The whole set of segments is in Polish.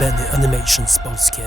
Benny Animations polskie.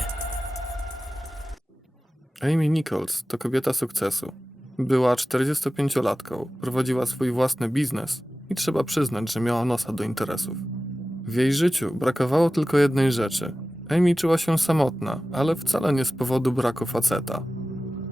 Amy Nichols to kobieta sukcesu. Była 45-latką, prowadziła swój własny biznes i trzeba przyznać, że miała nosa do interesów. W jej życiu brakowało tylko jednej rzeczy. Amy czuła się samotna, ale wcale nie z powodu braku faceta.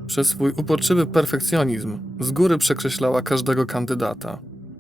Przez swój uporczywy perfekcjonizm z góry przekreślała każdego kandydata.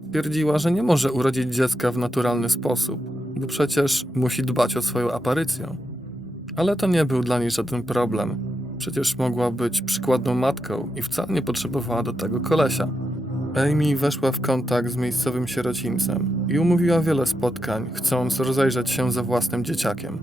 Twierdziła, że nie może urodzić dziecka w naturalny sposób, bo przecież musi dbać o swoją aparycję. Ale to nie był dla niej żaden problem. Przecież mogła być przykładną matką i wcale nie potrzebowała do tego kolesia. Amy weszła w kontakt z miejscowym sierocińcem i umówiła wiele spotkań, chcąc rozejrzeć się za własnym dzieciakiem.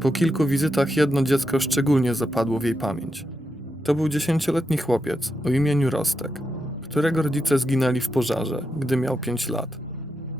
Po kilku wizytach jedno dziecko szczególnie zapadło w jej pamięć. To był dziesięcioletni chłopiec o imieniu Rostek, którego rodzice zginęli w pożarze, gdy miał 5 lat.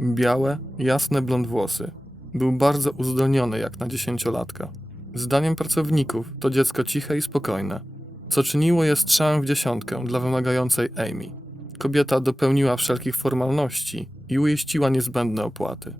Białe, jasne blond włosy. Był bardzo uzdolniony jak na dziesięciolatka. Zdaniem pracowników to dziecko ciche i spokojne, co czyniło je strzałem w dziesiątkę dla wymagającej Amy. Kobieta dopełniła wszelkich formalności i ujeściła niezbędne opłaty.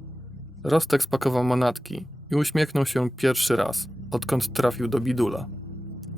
Rostek spakował manatki i uśmiechnął się pierwszy raz, odkąd trafił do bidula.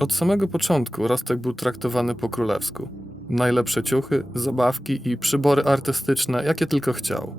Od samego początku Rostek był traktowany po królewsku. Najlepsze ciuchy, zabawki i przybory artystyczne, jakie tylko chciał.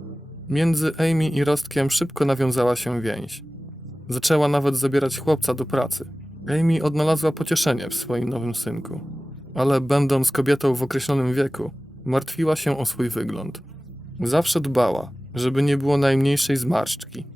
Między Amy i Rostkiem szybko nawiązała się więź. Zaczęła nawet zabierać chłopca do pracy. Amy odnalazła pocieszenie w swoim nowym synku. Ale będąc kobietą w określonym wieku, martwiła się o swój wygląd. Zawsze dbała, żeby nie było najmniejszej zmarszczki.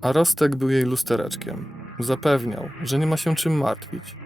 A Rostek był jej lustereczkiem. Zapewniał, że nie ma się czym martwić.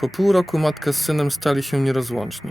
Po pół roku matka z synem stali się nierozłączni.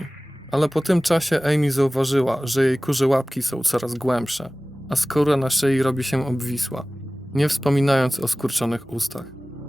Ale po tym czasie Amy zauważyła, że jej kurze łapki są coraz głębsze, a skóra na szyi robi się obwisła, nie wspominając o skurczonych ustach.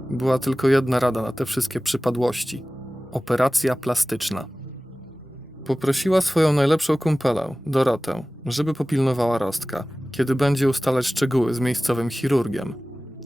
Była tylko jedna rada na te wszystkie przypadłości operacja plastyczna. Poprosiła swoją najlepszą kumpelę, Dorotę, żeby popilnowała Rostka, kiedy będzie ustalać szczegóły z miejscowym chirurgiem.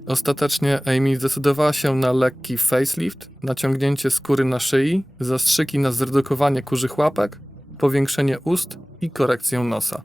Ostatecznie Amy zdecydowała się na lekki facelift, naciągnięcie skóry na szyi, zastrzyki na zredukowanie kurzych łapek, powiększenie ust i korekcję nosa.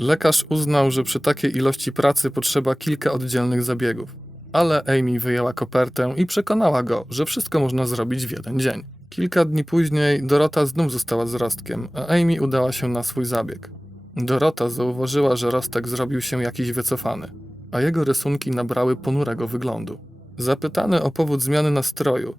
Lekarz uznał, że przy takiej ilości pracy potrzeba kilka oddzielnych zabiegów. Ale Amy wyjęła kopertę i przekonała go, że wszystko można zrobić w jeden dzień. Kilka dni później Dorota znów została z Rostkiem, a Amy udała się na swój zabieg. Dorota zauważyła, że Rostek zrobił się jakiś wycofany, a jego rysunki nabrały ponurego wyglądu. Zapytany o powód zmiany nastroju,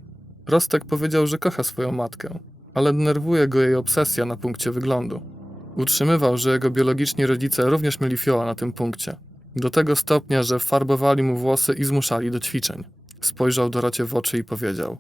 Rostek powiedział, że kocha swoją matkę, ale denerwuje go jej obsesja na punkcie wyglądu. Utrzymywał, że jego biologiczni rodzice również mieli fioła na tym punkcie. Do tego stopnia, że farbowali mu włosy i zmuszali do ćwiczeń. Spojrzał Dorocie w oczy i powiedział,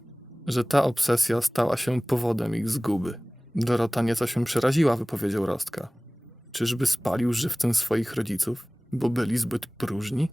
że ta obsesja stała się powodem ich zguby. Dorota nieco się przeraziła, wypowiedział Rostka. Czyżby spalił żywcem swoich rodziców, bo byli zbyt próżni?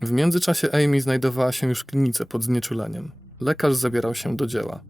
W międzyczasie Amy znajdowała się już w klinice pod znieczuleniem. Lekarz zabierał się do dzieła.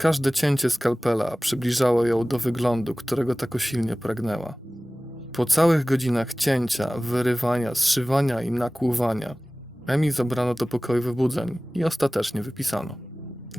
Każde cięcie skalpela przybliżało ją do wyglądu, którego tak usilnie pragnęła. Po całych godzinach cięcia, wyrywania, zszywania i nakłuwania, Emi zabrano do pokoju wybudzeń i ostatecznie wypisano.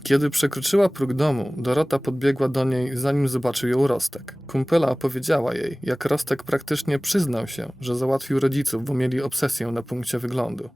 Kiedy przekroczyła próg domu, Dorota podbiegła do niej, zanim zobaczył ją Rostek. Kumpela opowiedziała jej, jak Rostek praktycznie przyznał się, że załatwił rodziców, bo mieli obsesję na punkcie wyglądu.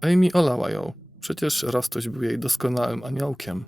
Amy olała ją. Przecież Rostoś był jej doskonałym aniołkiem.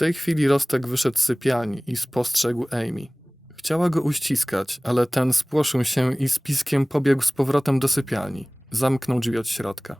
Tej chwili Rostek wyszedł z sypialni i spostrzegł Amy. Chciała go uściskać, ale ten spłoszył się i z piskiem pobiegł z powrotem do sypialni. Zamknął drzwi od środka.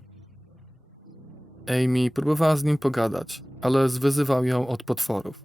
Amy próbowała z nim pogadać, ale zwyzywał ją od potworów.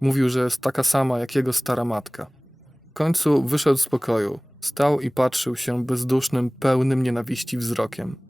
Mówił, że jest taka sama jak jego stara matka. W końcu wyszedł z pokoju, stał i patrzył się bezdusznym, pełnym nienawiści wzrokiem.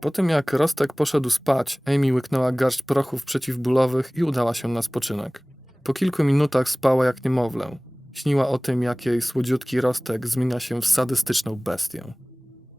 Po tym jak Rostek poszedł spać, Amy łyknęła garść prochów przeciwbólowych i udała się na spoczynek. Po kilku minutach spała jak niemowlę. Śniła o tym, jak jej słodziutki Rostek zmienia się w sadystyczną bestię.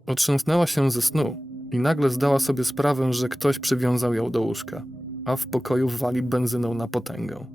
Otrząsnęła się ze snu i nagle zdała sobie sprawę, że ktoś przywiązał ją do łóżka, a w pokoju wali benzyną na potęgę.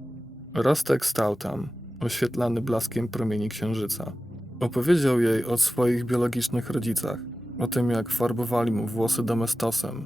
Rostek stał tam, oświetlany blaskiem promieni księżyca. Opowiedział jej o swoich biologicznych rodzicach, o tym jak farbowali mu włosy domestosem,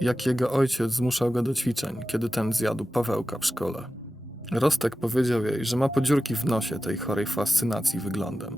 jak jego ojciec zmuszał go do ćwiczeń, kiedy ten zjadł Pawełka w szkole. Rostek powiedział jej, że ma podziurki w nosie tej chorej fascynacji wyglądem.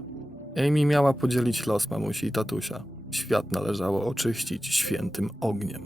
Amy miała podzielić los mamusi i tatusia. Świat należało oczyścić świętym ogniem.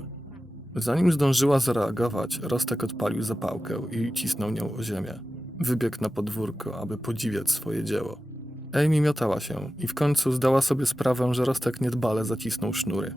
Zanim zdążyła zareagować, Rostek odpalił zapałkę i cisnął nią o ziemię. Wybiegł na podwórko, aby podziwiać swoje dzieło. Amy miotała się i w końcu zdała sobie sprawę, że Rostek niedbale zacisnął sznury.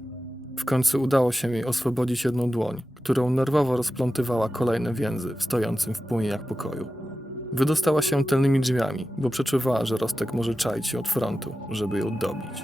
W końcu udało się jej oswobodzić jedną dłoń, którą nerwowo rozplątywała kolejne więzy w stojącym w płomieniach pokoju. Wydostała się tylnymi drzwiami, bo przeczuwała, że Rostek może czaić się od frontu, żeby ją dobić.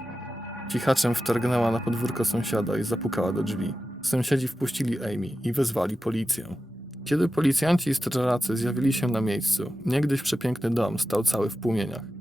Cichaczem wtargnęła na podwórko sąsiada i zapukała do drzwi. Sąsiedzi wpuścili Amy i wezwali policję. Kiedy policjanci i strażacy zjawili się na miejscu, niegdyś przepiękny dom stał cały w płomieniach.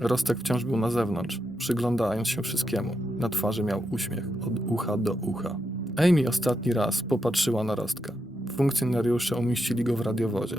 Rostek wciąż był na zewnątrz, przyglądając się wszystkiemu. Na twarzy miał uśmiech od ucha do ucha. Amy ostatni raz popatrzyła na Rostka. Funkcjonariusze umieścili go w radiowozie.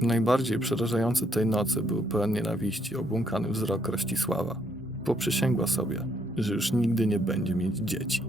Najbardziej przerażający tej nocy był pełen nienawiści obłąkany wzrok Rościsława. Poprzysięgła sobie, że już nigdy nie będzie mieć dzieci.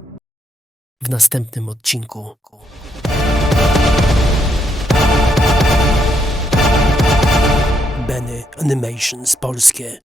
W następnym odcinku. Benny Animations Polskie.